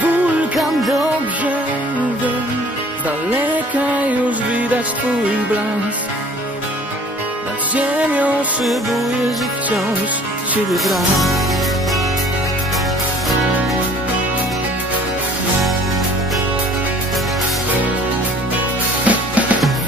wulkan dobrze wiem Z daleka już widać twój blask. Nad ziemią szybujesz i wciąż brak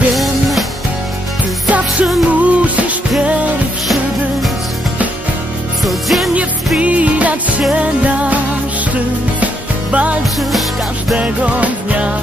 Wiem, ty zawsze musisz pierwszy być. Codziennie wspinać się na walczysz każdego dnia.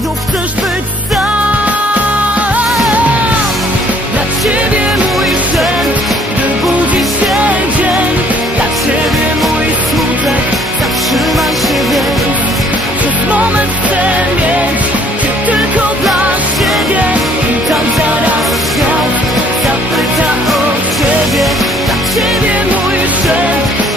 Znów chcesz być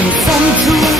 Some fun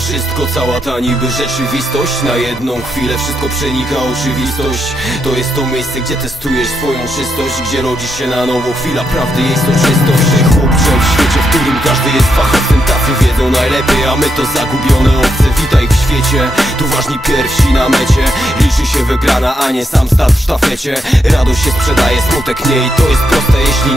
wszystko Cała ta niby rzeczywistość. Na jedną chwilę wszystko przenika oczywistość. To jest to miejsce, gdzie testujesz swoją czystość. Gdzie rodzisz się na nowo, chwila prawdy jest to czystość. Że chłopcze w świecie, w którym każdy jest fachowcem Tacy wiedzą najlepiej, a my to zagubione obce. Witaj w świecie, tu ważni pierwsi na mecie. Liczy się wygrana, a nie sam start w sztafecie. Radość się sprzedaje, smutek nie i to jest proste. Jeśli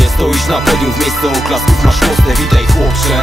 nie stoisz na podium w miejsce oklasków masz chłostę Witaj chłopcze,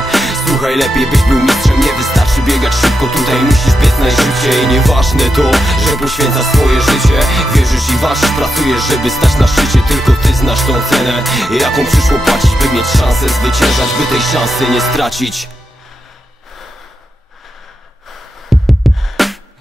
słuchaj lepiej byś był mistrzem. Nie wystarczy biegać szybko, tutaj musisz biec najszybciej. Nieważne to, że poświęcasz swoje życie. Wierzysz i ważysz, pracujesz, żeby stać na szczycie. Tylko ty znasz tą cenę, jaką przyszło płacić By mieć szansę zwyciężać, by tej szansy nie stracić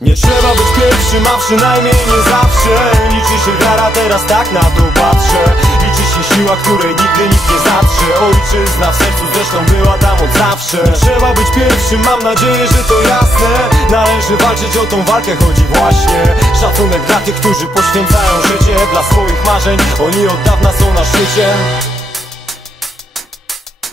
Nie trzeba być pierwszym, a przynajmniej nie zawsze. Liczy się wiara, teraz tak na to patrzę. Liczy się siła, której nigdy nikt nie zatrze Ojczyzna w sercu zresztą była tam od zawsze. Nie trzeba być pierwszym, mam nadzieję, że to jasne. Należy walczyć o tą walkę, chodzi właśnie. Szacunek dla tych, którzy poświęcają życie Dla swoich marzeń, oni od dawna są na szczycie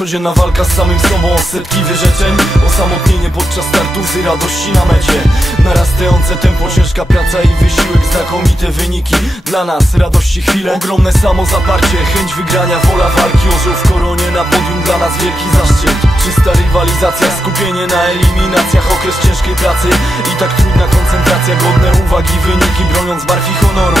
Codzienna walka z samym sobą, setki wyrzeczeń. Osamotnienie podczas startów radości na mecie. Narastające tempo, ciężka praca i wysiłek Znakomite wyniki. Dla nas, radości chwile Ogromne samozaparcie, chęć wygrania, wola walki Orzeł w koronie, na podium dla nas wielki zaszczyt. Czysta rywalizacja, skupienie na eliminacjach Okres ciężkiej pracy. I tak trudna koncentracja Godne uwagi, wyniki, broniąc barw i honoru.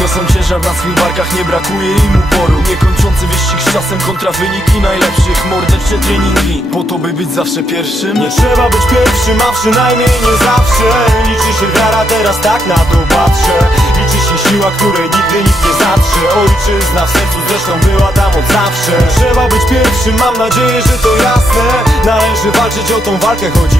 Niosą ciężar na swych barkach, nie brakuje im uporu. Niekończący wyścig z czasem kontra wyniki najlepszych Mordeczne treningi, po to by być zawsze pierwszym? Nie trzeba być pierwszym, a przynajmniej nie zawsze. Liczy się wiara, teraz tak na to patrzę. Liczy się siła, której nigdy nikt nie zatrze. Ojczyzna w sercu zresztą była tam od zawsze. Trzeba być pierwszym, mam nadzieję, że to jasne. Należy walczyć o tą walkę, chodzi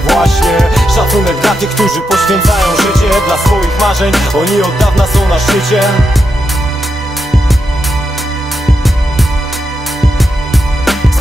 właśnie. Szacunek dla tych, którzy poświęcają życie Dla swoich marzeń, oni od dawna są na szczycie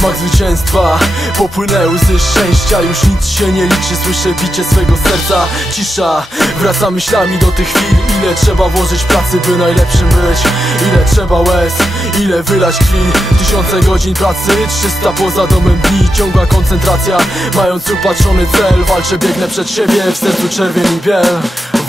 Smak zwycięstwa. Popłynęły łzy szczęścia Już nic się nie liczy Słyszę bicie swego serca. Cisza Wraca myślami do tych chwil. Ile trzeba włożyć pracy by najlepszym być? Ile trzeba łez Ile wylać krwi? Tysiące godzin pracy 300 poza domem dni. Ciągła koncentracja Mając upatrzony cel. Walczę, biegnę przed siebie W sercu czerwień i biel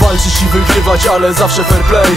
Walczyć i wygrywać, ale zawsze fair play.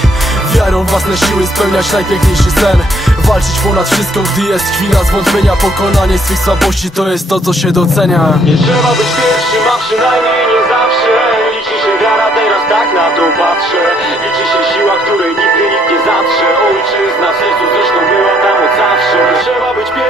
Wiarą własne siły spełniać najpiękniejszy sen. Walczyć ponad wszystko, gdy jest chwila zwątpienia. Pokonanie swych słabości to jest to, co się docenia. Nie trzeba być pierwszym, a przynajmniej nie zawsze. Liczy się wiara, teraz tak na to patrzę. Liczy się siła, której nigdy nikt nie zatrze. Ojczyzna w sercu zresztą była tam od zawsze. Nie trzeba być pierwszym,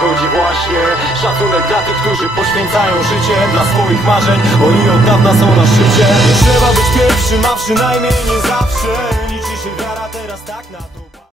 chodzi właśnie Szacunek dla tych, którzy poświęcają życie Dla swoich marzeń, oni od dawna są na szczycie. Nie trzeba być pierwszym, a przynajmniej nie zawsze. Liczy się wiara, teraz tak na to